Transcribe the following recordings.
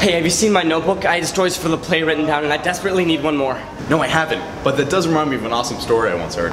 Hey, have you seen my notebook? I had stories for the play written down and I desperately need one more. No, I haven't, but that does remind me of an awesome story I once heard.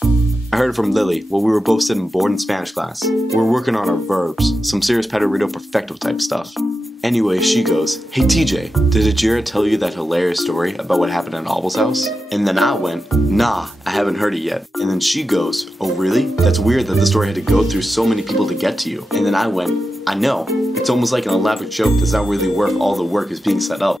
I heard it from Lily while we were both sitting bored in Spanish class. We were working on our verbs, some serious Pretérito Perfecto type stuff. Anyway, she goes, Hey TJ, did Ajira tell you that hilarious story about what happened at Abel's house? And then I went, Nah, I haven't heard it yet. And then she goes, Oh really? That's weird that the story had to go through so many people to get to you. And then I went, I know. It's almost like an elaborate joke that's not really worth all the work is being set up.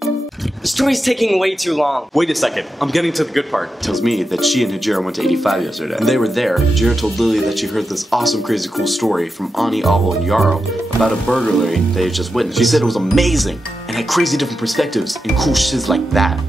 The story's taking way too long. Wait a second, I'm getting to the good part. Tells me that she and Hajira went to 85 yesterday. And they were there. Hajira told Lily that she heard this awesome, crazy, cool story from Ani, Abel, and Yarrow about a burglary they had just witnessed. She said it was amazing and had crazy different perspectives and cool shiz like that.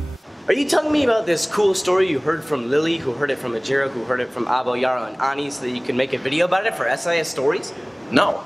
Are you telling me about this cool story you heard from Lily, who heard it from Ajira, who heard it from Abel, Yarrow, and Ani, so that you can make a video about it for SIS Stories? No.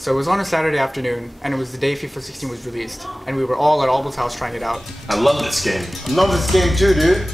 So it was on a Saturday afternoon, and it was the day FIFA 16 was released, and we were all at Albel's house trying it out. I love this game. I love this game too, dude.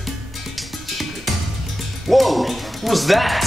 Whoa, what was that?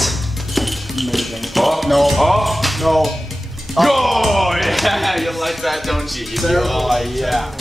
Oh, oh, no. Oh, No. oh yeah, you like that, don't you? you. Oh, yeah.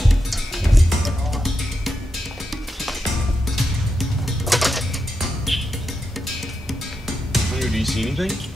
Do you see anything?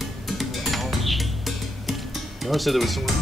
No, I said there was someone.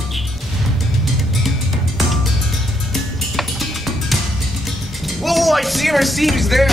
Whoa, I see him, I see him, he's there.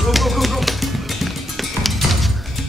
Go, go, go, go.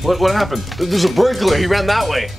What, what happened? There's a burglar, he ran that way.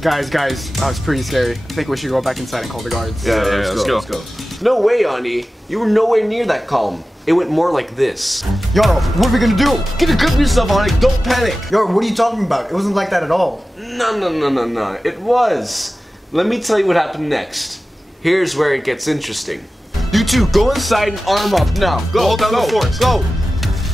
Guys, guys, that was pretty scary. I think we should go back inside and call the guards. Yeah, yeah, let's, go, let's go. No way, Ani. You were nowhere near that column. It went more like this. Yaro, what are we gonna do? Get a grip of yourself, Ani. Don't panic. Yaro, what are you talking about? It wasn't like that at all. No, no, no, no, no. It was. Let me tell you what happened next. Here's where it gets interesting. You two, go inside and arm up now. Go, Hold down go, the fort. Go.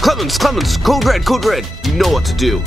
Clemens, Clemens, code red, code red. You know what to do.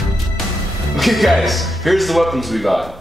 Okay, guys, here's the weapons we got.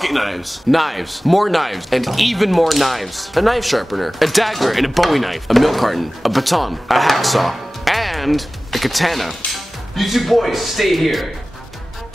Pocket knives, knives, more knives, and even more knives. A knife sharpener, a dagger and a bowie knife, a milk carton, a baton, a hacksaw, and a katana. You two boys, stay here.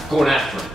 Going after him.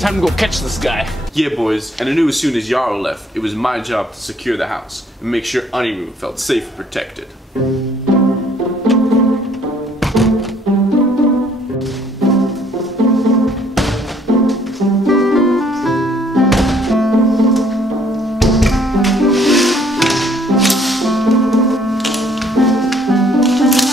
Time to go catch this guy. Yeah, boys, and I knew as soon as Yarrow left, it was my job to secure the house and make sure Aniru felt safe and protected.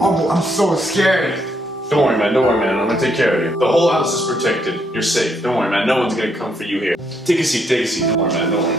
Oh, I'm so scared. Don't worry, man. Don't worry, man. I'm gonna take care of you. The whole house is protected. You're safe. Don't worry, man. No one's gonna come for you here. Take a seat. Take a seat. Don't worry, man. Don't worry.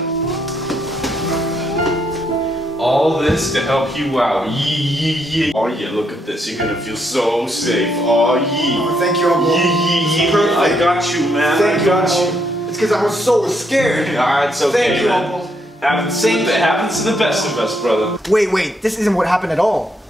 All this to help you out. Yee yee yee. Oh yeah, look at this. You're gonna feel so safe. Oh yee. Oh, thank you, Uncle. Yee yee yee. Perfect. I got you, man. Thank I you, got Uncle. It's because I was so scared. Ah, it's okay, Thank you, man. Uncle. Happens to, the, happens to the best of us, brother. Wait, wait, this isn't what happened at all.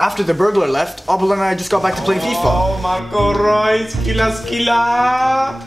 After the burglar left, Abel and I just got back to playing FIFA. Oh, Marco Reus, skilla skilla.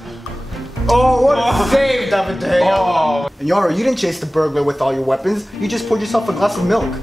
Oh, what a oh. save, David De Gea. Oh. And Yaro, you didn't chase the burglar with all your weapons. You just poured yourself a glass of milk.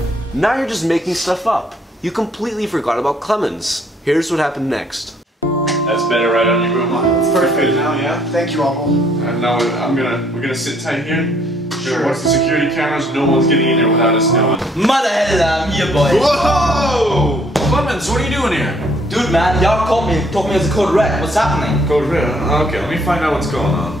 Now you're just making stuff up. You completely forgot about Clemens. Here's what happened next. That's better right on your room. It's perfect. now, yeah. Thank you, Uncle. And now I'm gonna we're gonna sit tight here. Sure. Watch the security cameras. No one's getting in here without us knowing. Mother hell, yeah, boy. Whoa! Clemens, what are you doing here? Dude, man, y'all called me, told me it's a code red. What's happening? Code red. Okay, let me find out what's going on.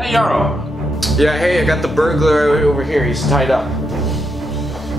Hey, Yarrow. Yeah, hey, I got the burglar over here. He's tied up.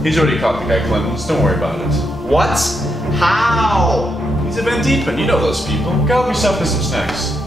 He's already caught the guy, Clemens. Don't worry about it. What? How? He's a Van Diepen. You know those people. Go help yourself with some snacks.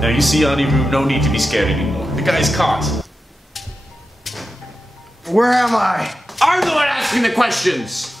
Now you see, Aniru, no need to be scared anymore. The guy's caught. Where am I? I'm the one asking the questions.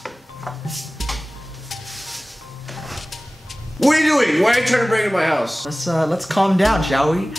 What are you doing? Why are you trying to break into my house? Let's uh, let's calm down, shall we?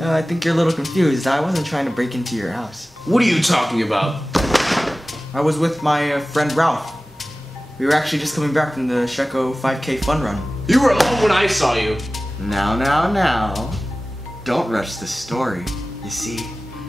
Uh, I think you're a little confused. I wasn't trying to break into your house. What are you talking about? I was with my uh, friend Ralph. We were actually just coming back from the Sheko 5K fun run. You were alone when I saw you. Now, now, now. Don't rush the story. You see,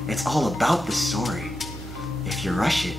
it's all about the story. If you rush it,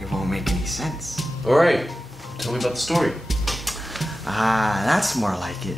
it won't make any sense. Alright, tell me about the story. Ah, that's more like it.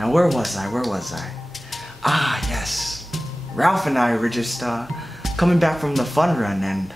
Now, where was I? Where was I? Ah, yes. Ralph and I were just uh, coming back from the fun run and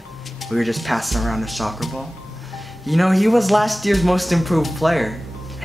we were just passing around a soccer ball. You know, he was last year's most improved player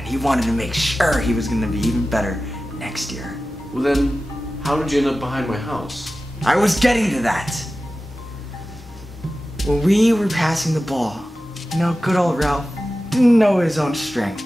and he wanted to make sure he was going to be even better next year. Well then, how did you end up behind my house? I was getting to that. When we were passing the ball, you know, good old Ralph didn't know his own strength.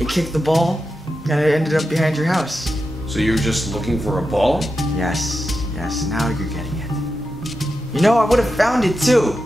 He kicked the ball and it ended up behind your house. So you're just looking for a ball? Yes, yes, now you're getting it. You know, I would have found it too.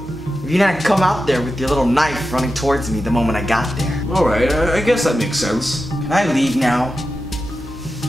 If you didn't come out there with your little knife running towards me the moment I got there. Alright, I, I guess that makes sense. Can I leave now?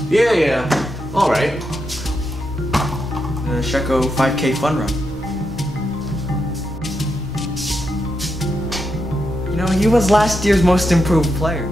Yeah, yeah. Alright. The Sheko 5K fun run. You know, he was last year's most improved player.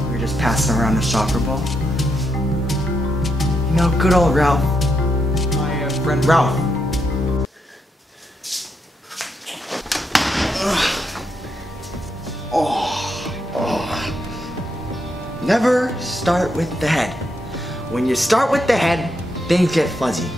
We were just passing around a soccer ball. You know, good old Ralph. My uh, friend Ralph. Never start with the head. When you start with the head, things get fuzzy.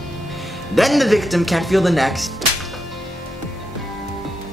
Then the victim can't feel the next.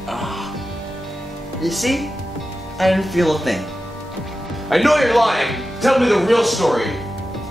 Ah. You see? I didn't feel a thing. I know you're lying. Tell me the real story.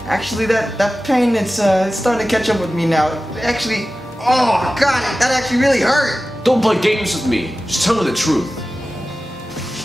Actually, that, that pain, it's, uh, it's starting to catch up with me now. Actually, oh god, that actually really hurt. Don't play games with me. Just tell me the truth.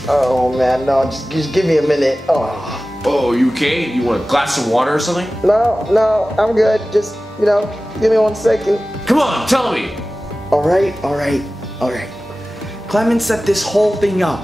Oh man, no, just, just give me a minute. Oh. Oh, you okay? You want a glass of water or something? No, no, I'm good. Just, you know, give me one second. Come on, tell me. Alright, alright, alright. Clemens set this whole thing up.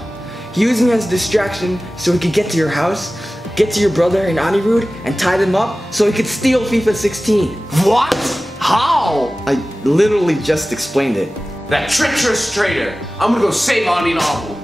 He used me as a distraction so he could get to your house, get to your brother and Anirudh, and tie them up so he could steal FIFA 16. What? How? I literally just explained it. That treacherous traitor. I'm gonna go save Ani and Abu.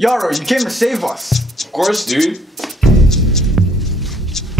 Yaro, you came to save us. Of course, dude.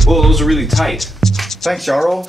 Whoa, those are really tight. Thanks, Yaro.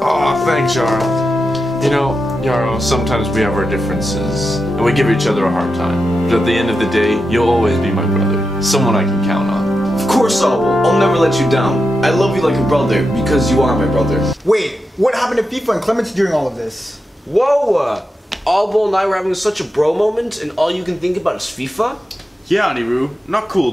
Aw, thanks, Yarrow. You know, Yarrow, sometimes we have our differences, and we give each other a hard time. But at the end of the day, you'll always be my brother. Someone I can count on. Of course I will. I'll never let you down. I love you like a brother because you are my brother. Wait, what happened to FIFA and Clemens during all of this? Whoa! Uh, Uh, Albo and I were having such a bro moment, and all you can think about is FIFA? Yeah, Aniru, not cool,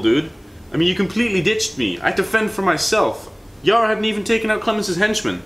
dude. I mean, you completely ditched me. I had to fend for myself. Yara hadn't even taken out Clemens' henchmen.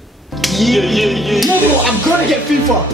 Yeah, yeah, yeah, No, no, I'm gonna get FIFA.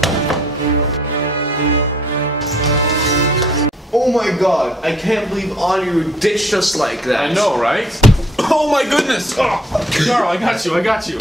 Oh my god, I can't believe Aniru ditched us like that. I know, right? Oh my goodness! Oh, Yara, I got you, I got you.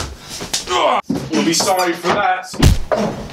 Oh, we'll be sorry for that.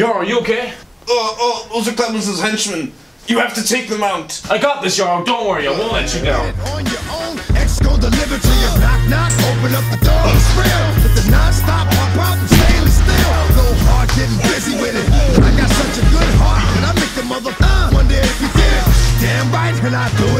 Yara, are you okay? Oh, oh, those are Clemens' henchmen. You have to take them out. I got this, Yara. Don't worry, I won't let you down. on your own. X gon' deliver to you. Knock, knock, open up the door. It's real. It's a non-stop hard problem. Stainless steel. Go hard, getting busy with it. I got such a good heart that I make the mother uh, wonder if you did it. Damn right, and I do it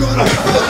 Mother,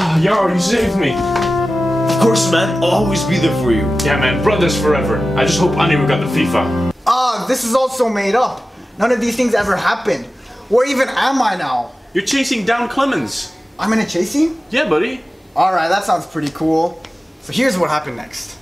Ah, Yaro, you saved me. Of course, man. I'll always be there for you. Yeah, man, brothers forever. I just hope Aniru got the FIFA. Ah, this is also made up. None of these things ever happened. Where even am I now? You're chasing down Clemens. I'm in a chase scene? Yeah, buddy. Alright, that sounds pretty cool. So here's what happened next.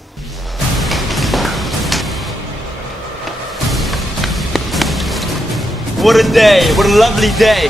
What a day. What a lovely day.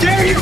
Dare you!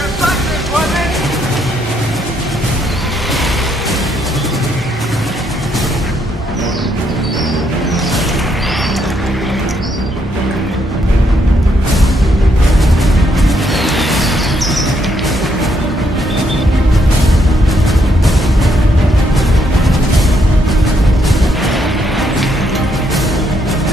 And that's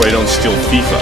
why I don't steal FIFA.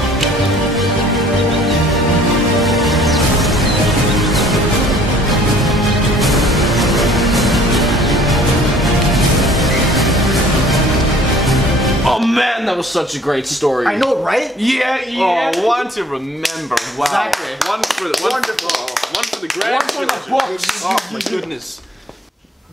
Oh man, that was such a great story. I know, right? Yeah, yeah. Oh, one to remember. Wow. Exactly. One for the one, Wonderful. oh, one for the grand. One for the books. Oh my goodness.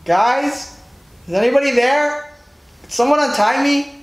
Guys, is anybody there? Could someone untie me?